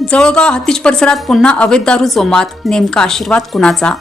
जवळगाव हत्तीज परिसरात पुन्हा अवैध दारू जोमात नेमका आशीर्वाद कुणाचा?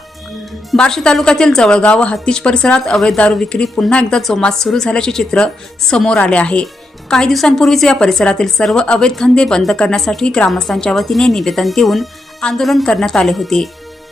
बार्शी तालुक्यातील जवळगाव व हत्तीज परिसरात अवैध दारू विक्री पुन्हा एकदा जोमात सुरू झाल्याचे चित्र समोर आले आहे. काही दिवसांपूर्वीच या परिसरातील सर्व अवैध धंदे बंद करण्यासाठी ग्रामस्थांच्या वतीने निवेदन देऊन आंदोलन करण्यात आले होते.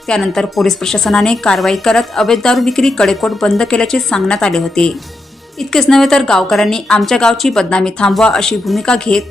त्यानंतर पोलीस प्रशासनाने कारवाई करत अवैध दारू विक्री कडेकोट बंद केल्याचे सांगण्यात आले होते. इतकेच नव्हे तर गावकऱ्यांनी आमच्या गावची बदनामी थांबवा अशी भूमिका घेत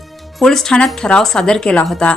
पोलीस ठाण्यात ठराव सादर केला होता.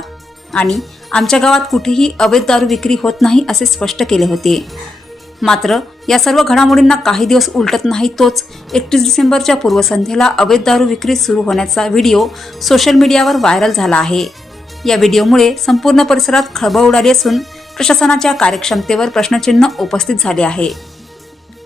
आणि आमच्या गावात कुठेही अवैध दारू विक्री होत नाही असे स्पष्ट केले होते. मात्र या सर्व घडामोडींना काही दिवस उलटत नाही तोच एकतीस डिसेंबरच्या पूर्वसंध्येला अवैध दारू विक्री सुरू होण्याचा व्हिडिओ सोशल मीडियावर व्हायरल झाला आहे. या व्हिडिओमुळे संपूर्ण परिसरात खळबळ उडाली असून प्रशासनाच्या कार्यक्षमतेवर प्रश्नचिन्ह उपस्थित झाले आहे.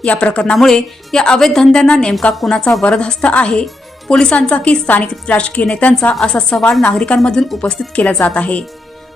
या प्रकरणामुळे या अवैध धंद्यांना नेमका कुणाचा वरदहस्त आहे? पोलिसांचा की स्थानिक राजकीय नेत्यांचा असा सवाल नागरिकांमधून उपस्थित केला जात आहे.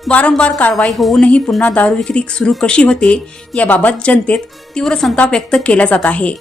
वारंवार कारवाई होऊनही पुन्हा दारू विक्री सुरू कशी होते याबाबत जनतेत तीव्र संताप व्यक्त केला जात आहे.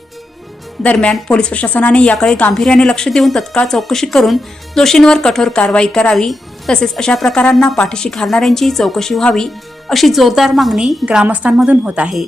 दरम्यान पोलीस प्रशासनाने याकडे गांभीर्याने लक्ष देऊन तत्काळ चौकशी करून दोषींवर कठोर कारवाई करावी तसेच अशा प्रकारांना पाठीशी घालणाऱ्यांची चौकशी व्हावी अशी जोरदार मागणी ग्रामस्थांमधून होत आहे.